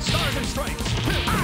Stars and stripes!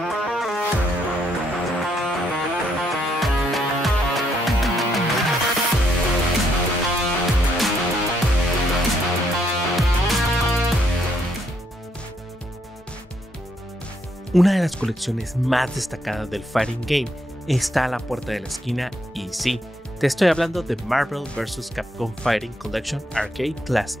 Una de las colecciones más destacadas del Fighting Game está a la puerta de la esquina y sí, te estoy hablando de Marvel vs. Capcom Fighting Collection Arcade Classic.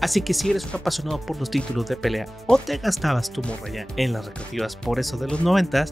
Así que si eres un apasionado por los títulos de pelea o te gastabas tu morralla en las recreativas por eso de los 90,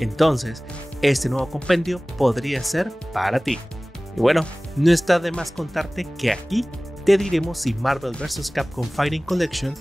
entonces este nuevo compendio podría ser para ti. Y bueno, no está de más contarte que aquí te diremos si Marvel vs. Capcom Fighting Collection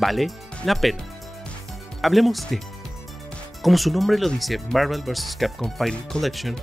vale la pena. Hablemos de, como su nombre lo dice, Marvel vs. Capcom Fighting Collection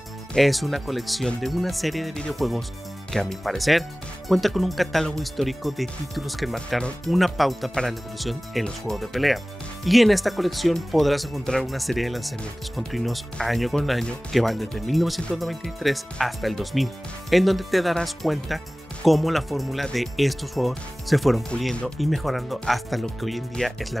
es una colección de una serie de videojuegos que a mi parecer cuenta con un catálogo histórico de títulos que marcaron una pauta para la evolución en los juegos de pelea. Y en esta colección podrás encontrar una serie de lanzamientos continuos año con año que van desde 1993 hasta el 2000, en donde te darás cuenta cómo la fórmula de estos juegos se fueron puliendo y mejorando hasta lo que hoy en día es la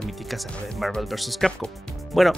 mítica saga de Marvel vs. Capcom. Bueno,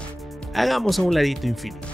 hagamos un ladito infinito.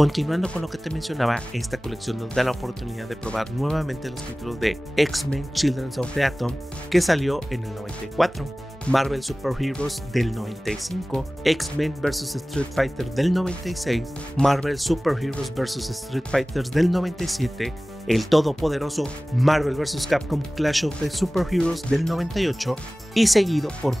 Continuando con lo que te mencionaba, esta colección nos da la oportunidad de probar nuevamente los títulos de X-Men Children of the Atom, que salió en el 94, Marvel Super Heroes del 95, X-Men vs Street Fighter del 96, Marvel Super Heroes vs Street Fighters del 97, el todopoderoso Marvel vs Capcom Clash of the Super Heroes del 98 y seguido por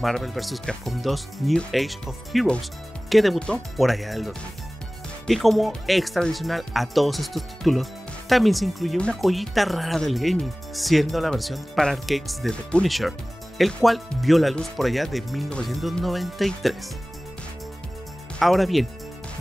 Marvel vs Capcom 2 New Age of Heroes, que debutó por allá del 2000. Y como extra adicional a todos estos títulos, también se incluye una joyita rara del gaming, siendo la versión para arcades de The Punisher, el cual vio la luz por allá de 1993. Ahora bien,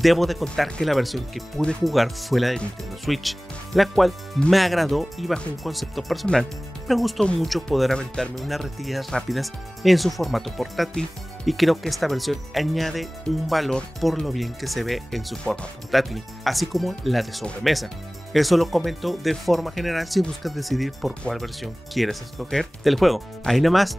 debo de contar que la versión que pude jugar fue la de Nintendo Switch, la cual me agradó y bajo un concepto personal me gustó mucho poder aventarme unas retiras rápidas en su formato portátil y creo que esta versión añade un valor por lo bien que se ve en su forma portátil, así como la de sobremesa. Eso lo comento de forma general si buscas decidir por cuál versión quieres escoger del juego. Ahí nada más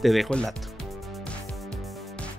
te dejo el dato.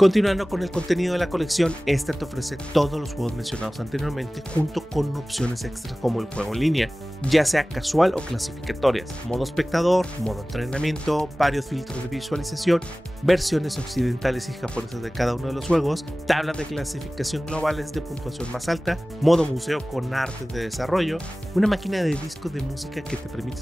Continuando con el contenido de la colección, esta te ofrece todos los juegos mencionados anteriormente junto con opciones extras como el juego en línea, ya sea casual o clasificatorias, modo espectador, modo entrenamiento, varios filtros de visualización, versiones occidentales y japonesas de cada uno de los juegos, tablas de clasificación globales de puntuación más alta, modo museo con arte de desarrollo, una máquina de disco de música que te permite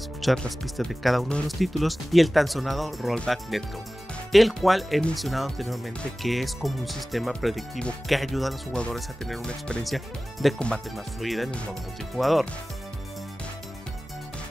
escuchar las pistas de cada uno de los títulos y el tan sonado Rollback Netcode el cual he mencionado anteriormente que es como un sistema predictivo que ayuda a los jugadores a tener una experiencia de combate más fluida en el modo multijugador.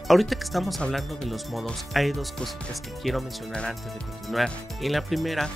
Ahorita que estamos hablando de los modos, hay dos cositas que quiero mencionar antes de continuar. En la primera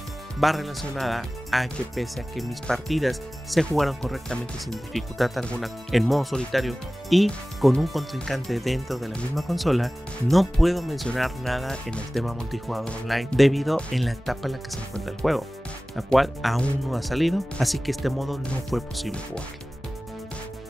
va relacionada a que pese a que mis partidas se jugaron correctamente sin dificultad alguna en modo solitario y con un contrincante dentro de la misma consola, no puedo mencionar nada en el tema multijugador online debido en la etapa en la que se encuentra el juego, la cual aún no ha salido, así que este modo no fue posible jugar.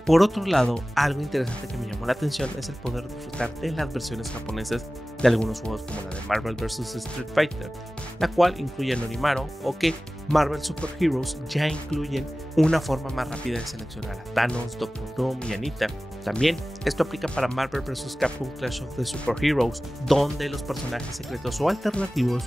Por otro lado, algo interesante que me llamó la atención es el poder disfrutar de las versiones japonesas de algunos juegos como la de Marvel vs. Street Fighter, la cual incluye Norimaro o que Marvel Super Heroes ya incluyen una forma más rápida de seleccionar a Thanos, Doctor Doom y Anita. También esto aplica para Marvel vs. Capcom Clash of the Super Heroes, donde los personajes secretos o alternativos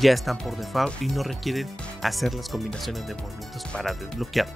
ya están por default y no requieren hacer las combinaciones de movimientos para desbloquearlos.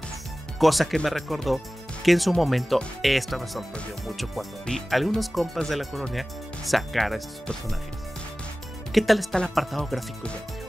Cosa que me recordó que en su momento esto me sorprendió mucho cuando vi algunos compas de la colonia sacar a estos personajes. ¿Qué tal está el apartado gráfico audio?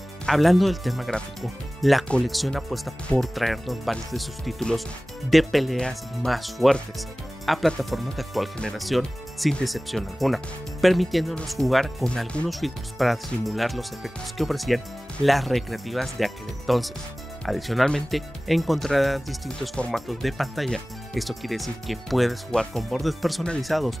Hablando del tema gráfico, la colección apuesta por traernos varios de sus títulos de peleas más fuertes a plataformas de actual generación sin decepción alguna, permitiéndonos jugar con algunos filtros para simular los efectos que ofrecían las recreativas de aquel entonces. Adicionalmente, encontrarás distintos formatos de pantalla. Esto quiere decir que puedes jugar con bordes personalizados,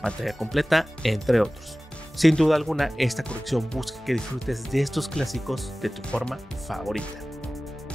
pantalla completa, entre otros. Sin duda alguna, esta colección busca que disfrutes de estos clásicos de tu forma favorita.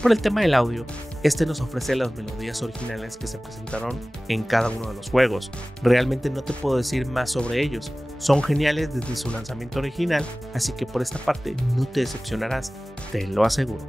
Por el tema del audio, este nos ofrece las melodías originales que se presentaron en cada uno de los juegos. Realmente no te puedo decir más sobre ellos, son geniales desde su lanzamiento original, así que por esta parte no te decepcionarás, te lo aseguro.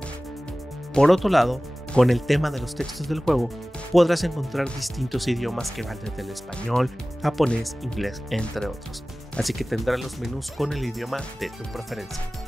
Por otro lado, con el tema de los textos del juego, podrás encontrar distintos idiomas que van desde el español, japonés, inglés, entre otros. Así que tendrás los menús con el idioma de tu preferencia.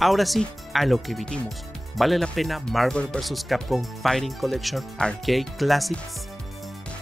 Ahora sí, a lo que vinimos. ¿Vale la pena Marvel vs. Capcom Fighting Collection Arcade Classics?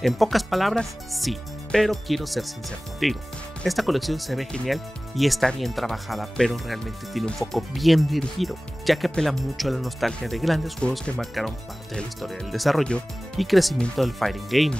En pocas palabras, sí, pero quiero ser sincero contigo. Esta colección se ve genial y está bien trabajada, pero realmente tiene un foco bien dirigido, ya que apela mucho a la nostalgia de grandes juegos que marcaron parte de la historia del desarrollo y crecimiento del fighting game.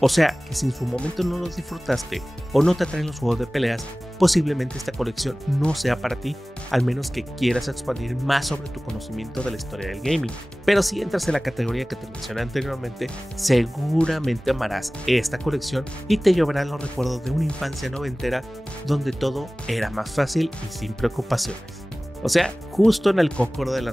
O sea que si en su momento no los disfrutaste o no te atraen los juegos de peleas, posiblemente esta colección no sea para ti, al menos que quieras expandir más sobre tu conocimiento de la historia del gaming. Pero si entras en la categoría que te mencioné anteriormente, seguramente amarás esta colección y te llevará los recuerdos de una infancia noventera donde todo era más fácil y sin preocupaciones. O sea, justo en el cócoro de la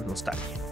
nostalgia.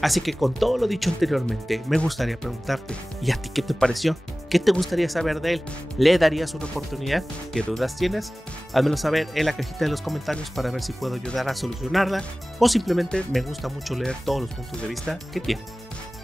Así que con todo lo dicho anteriormente, me gustaría preguntarte, ¿y a ti qué te pareció? ¿Qué te gustaría saber de él? ¿Le darías una oportunidad? ¿Qué dudas tienes? Házmelo saber en la cajita de los comentarios para ver si puedo ayudar a solucionarla o simplemente me gusta mucho leer todos los puntos de vista que tiene.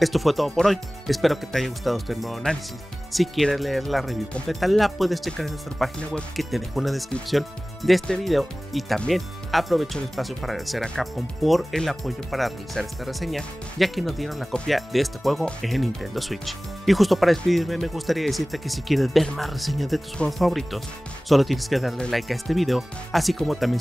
Esto fue todo por hoy, espero que te haya gustado este nuevo análisis. Si quieres leer la review completa, la puedes checar en nuestra página web que te dejo en la descripción de este video. Y también aprovecho el espacio para agradecer a Capcom por el apoyo para realizar esta reseña, ya que nos dieron la copia de este juego en Nintendo Switch. Y justo para despedirme, me gustaría decirte que si quieres ver más reseñas de tus juegos favoritos, solo tienes que darle like a este video, así como también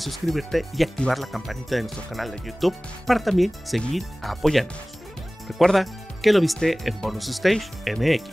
suscribirte y activar la campanita de nuestro canal de YouTube para también seguir apoyándonos. Recuerda que lo viste en Bonus Stage MX.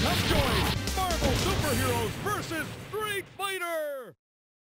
Come join Marvel Superheroes versus Street Fighter!